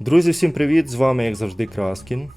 Друзі, всім привіт! З вами, як завжди, Краскін.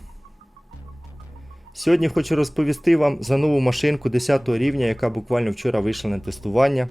Сьогодні хочу розповісти вам за нову машинку 10 рівня, яка буквально вчора вийшла на тестування.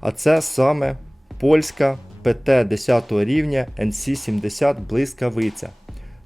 А це саме польська ПТ 10 рівня NC70 Блискавиця.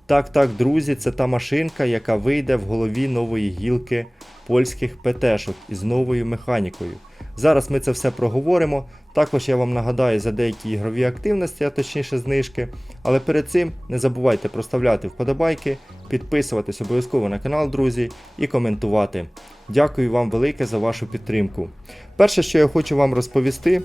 Так, так, друзі, це та машинка, яка вийде в голові нової гілки польських ПТшок із новою механікою. Зараз ми це все проговоримо. Також я вам нагадаю за деякі ігрові активності, а точніше знижки. Але перед цим не забувайте проставляти вподобайки, підписуватись обов'язково на канал, друзі, і коментувати. Дякую вам велике за вашу підтримку. Перше, що я хочу вам розповісти,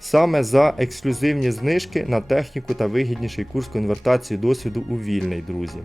саме за ексклюзивні знижки на техніку та вигідніший курс конвертації досвіду у вільний, друзі.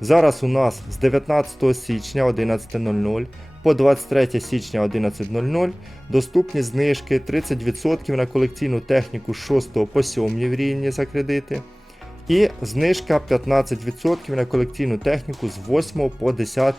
Зараз у нас з 19 січня 11.00 по 23 січня 11.00 доступні знижки 30% на колекційну техніку з 6 по 7 рівні за кредити. І знижка 15% на колекційну техніку з 8 по 10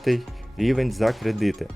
рівень за кредити.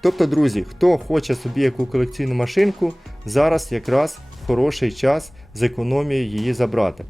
Тобто, друзі, хто хоче собі яку колекційну машинку, зараз якраз хороший час з економією її забрати.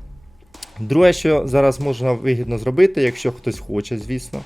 Друге, що зараз можна вигідно зробити, якщо хтось хоче, звісно,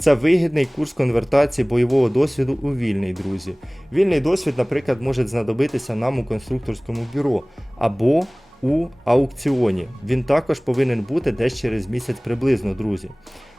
це вигідний курс конвертації бойового досвіду у вільний, друзі. Вільний досвід, наприклад, може знадобитися нам у конструкторському бюро або у аукціоні. Він також повинен бути десь через місяць приблизно, друзі.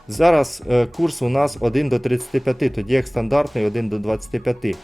Зараз е, курс у нас 1 до 35, тоді як стандартний 1 до 25.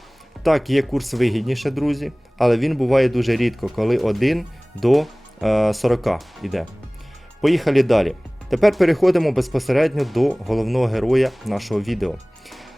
Так, є курс вигідніше, друзі, але він буває дуже рідко, коли 1 до е, 40 іде. Поїхали далі. Тепер переходимо безпосередньо до головного героя нашого відео.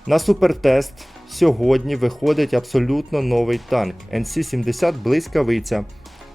На супертест сьогодні виходить абсолютно новий танк NC70 Блискавиця,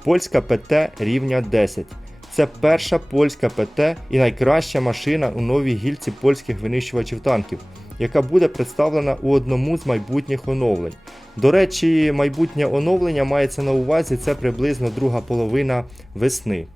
польська ПТ рівня 10. Це перша польська ПТ і найкраща машина у новій гільці польських винищувачів танків, яка буде представлена у одному з майбутніх оновлень. До речі, майбутнє оновлення мається на увазі це приблизно друга половина весни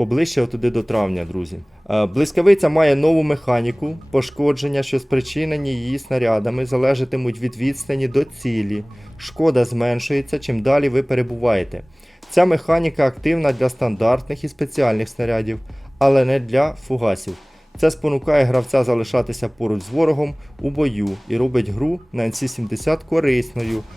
поближче туди до травня, друзі. Е, Блискавиця має нову механіку, пошкодження, що спричинені її снарядами, залежатимуть від відстані до цілі. Шкода зменшується, чим далі ви перебуваєте. Ця механіка активна для стандартних і спеціальних снарядів, але не для фугасів. Це спонукає гравця залишатися поруч з ворогом у бою і робить гру на NC70 корисною,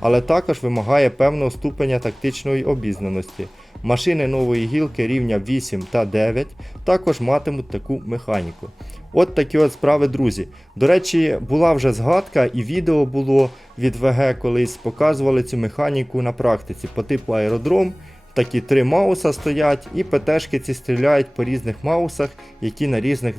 але також вимагає певного ступеня тактичної обізнаності. Машини нової гілки рівня 8 та 9 також матимуть таку механіку. От такі от справи, друзі. До речі, була вже згадка і відео було від ВГ колись показували цю механіку на практиці по типу аеродром. Такі три мауса стоять, і ПТшки ці стріляють по різних маусах, які на різних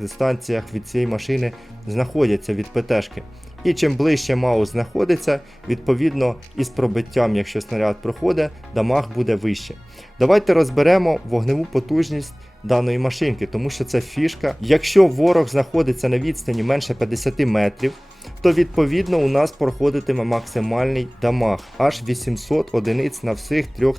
дистанціях від цієї машини знаходяться від ПТшки. І чим ближче маус знаходиться, відповідно із пробиттям, якщо снаряд проходить, дамаг буде вище. Давайте розберемо вогневу потужність даної машинки, тому що це фішка. Якщо ворог знаходиться на відстані менше 50 метрів, то відповідно у нас проходитиме максимальний дамаг аж 800 одиниць на всіх трьох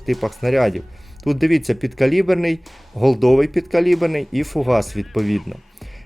типах снарядів. Тут дивіться, підкаліберний, голдовий підкаліберний і фугас відповідно.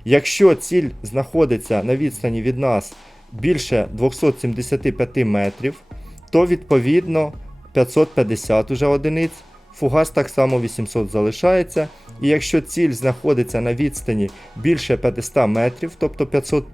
Якщо ціль знаходиться на відстані від нас більше 275 метрів, то відповідно 550 уже одиниць. Фугас так само 800 залишається. І якщо ціль знаходиться на відстані більше 500 метрів, тобто 500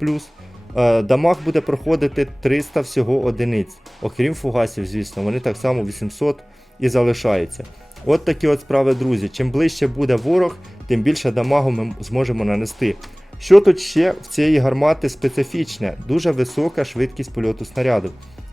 е, дамаг буде проходити 300 всього одиниць. Окрім фугасів, звісно, вони так само 800 і залишаються. От такі от справи, друзі. Чим ближче буде ворог, тим більше дамагу ми зможемо нанести. Що тут ще в цієї гармати специфічне? Дуже висока швидкість польоту снаряду.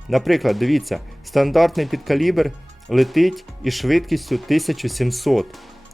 Наприклад, дивіться, стандартний підкалібр летить із швидкістю 1700.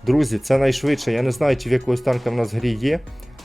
Друзі, це найшвидше. Я не знаю, чи в якогось танка в нас грі є.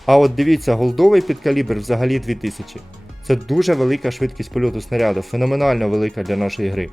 А от дивіться, голдовий підкалібр взагалі 2000. Це дуже велика швидкість польоту снаряду, феноменально велика для нашої гри.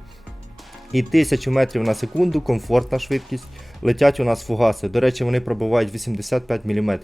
І 1000 метрів на секунду, комфортна швидкість. Летять у нас фугаси. До речі, вони пробивають 85 мм.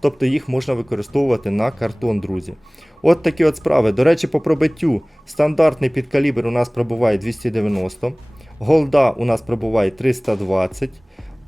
Тобто їх можна використовувати на картон, друзі. От такі от справи. До речі, по пробиттю стандартний підкалібр у нас пробиває 290, голда у нас пробиває 320,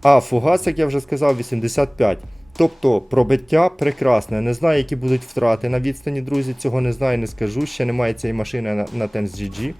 а фугас, як я вже сказав, 85. Тобто пробиття прекрасне. Не знаю, які будуть втрати на відстані, друзі. Цього не знаю, не скажу. Ще немає цієї машини на, на Tense GG.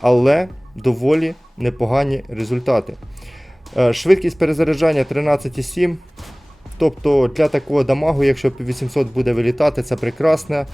Але доволі непогані результати. Е, Швидкість перезаряджання 13,7. Тобто для такого дамагу, якщо 800 буде вилітати, це прекрасно.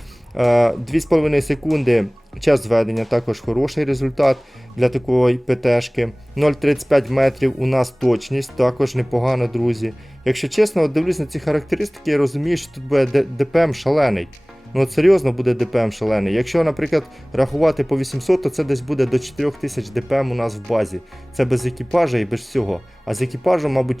Е, 2,5 секунди час зведення також хороший результат для такої ПТшки. 0,35 метрів у нас точність, також непогано, друзі. Якщо чесно, дивлюсь на ці характеристики, я розумію, що тут буде ДПМ шалений. Ну от серйозно буде ДПМ шалений. Якщо, наприклад, рахувати по 800, то це десь буде до 4000 ДПМ у нас в базі. Це без екіпажа і без всього. А з екіпажем, мабуть,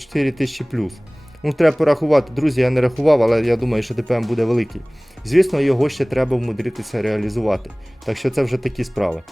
4000 плюс. Ну, треба порахувати. Друзі, я не рахував, але я думаю, що ДПМ буде великий. Звісно, його ще треба вмудритися реалізувати. Так що це вже такі справи.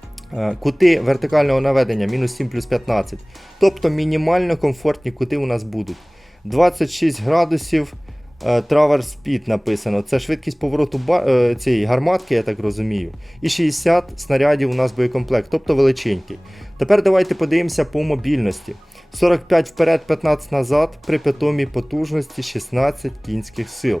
Е, Кути вертикального наведення мінус 7 плюс 15. Тобто мінімально комфортні кути у нас будуть. 26 градусів Traverse Speed написано. Це швидкість повороту е, цієї гарматки, я так розумію. І 60 снарядів у нас боєкомплект, тобто величенький. Тепер давайте подивимося по мобільності. 45 вперед, 15 назад при питомій потужності 16 кінських сил.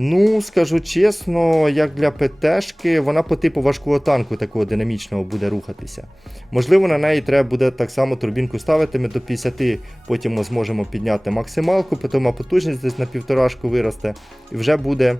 Ну, скажу чесно, як для ПТшки, вона по типу важкого танку такого динамічного буде рухатися. Можливо, на неї треба буде так само турбінку ставити. Ми до 50, потім ми зможемо підняти максималку, потім потужність десь на півторашку виросте, і вже буде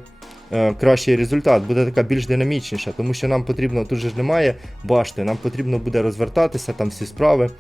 е, кращий результат, буде така більш динамічніша, тому що нам потрібно, тут же ж немає башти, нам потрібно буде розвертатися, там всі справи.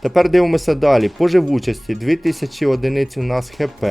Тепер дивимося далі. По живучості 2000 одиниць у нас ХП.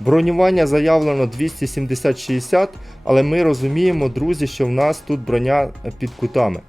Бронювання заявлено 270-60, але ми розуміємо, друзі, що в нас тут броня під кутами.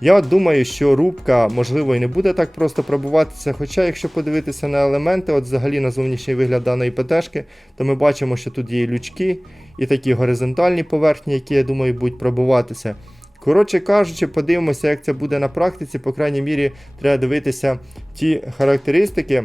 Я думаю, що рубка, можливо, і не буде так просто пробуватися. Хоча, якщо подивитися на елементи, от взагалі на зовнішній вигляд даної ПТшки, то ми бачимо, що тут є лючки, і такі горизонтальні поверхні, які, я думаю, будуть пробуватися. Коротше кажучи, подивимося, як це буде на практиці. По крайній мірі, треба дивитися ті характеристики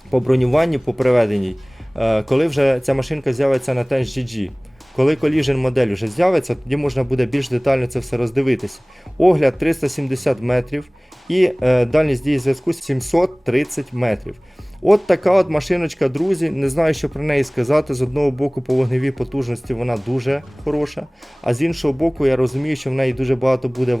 по бронюванню, по приведеній. Е, Коли вже ця машинка з'явиться на Tench GG. Коли Collision модель вже з'явиться, тоді можна буде більш детально це все роздивитися. Огляд 370 метрів і е, дальність дії зв'язку 730 метрів. От така от машиночка, друзі. Не знаю, що про неї сказати. З одного боку, по вогневій потужності вона дуже хороша, а з іншого боку, я розумію, що в неї дуже багато буде в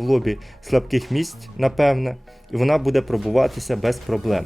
лобі слабких місць, напевне, і вона буде пробуватися без проблем.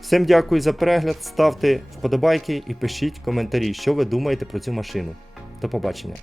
Всім дякую за перегляд, ставте вподобайки і пишіть коментарі, що ви думаєте про цю машину. До побачення.